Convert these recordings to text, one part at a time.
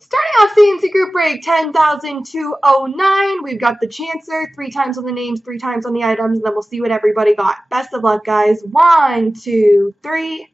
Starting off CNC group break 10,209. We've got the Chancer, three times on the names, three times on the items, and then we'll see what everybody got. Best of luck, guys. One, two, three.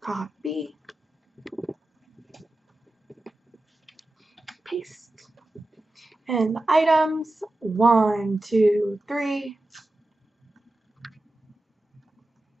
Copy. Paste. And the items. One, two, three.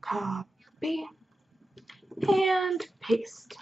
Copy. And paste.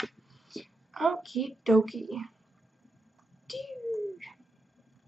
Okie dokie.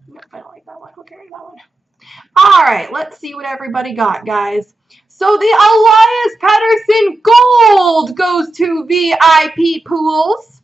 Nope, I don't like that one. We'll that one. Alright, let's see what everybody got, guys. So the Elias Pettersson Gold goes to VIP Pools.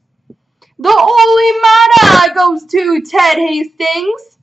The Olli Maatta goes to Ted Hastings.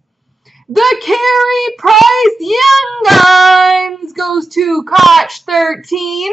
The Carey Price Young Guns goes to Koch 13.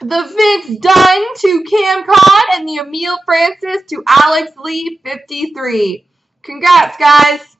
The Vince Dunn to Cam Con and the Emile Francis to Alex Lee 53. Congrats, guys.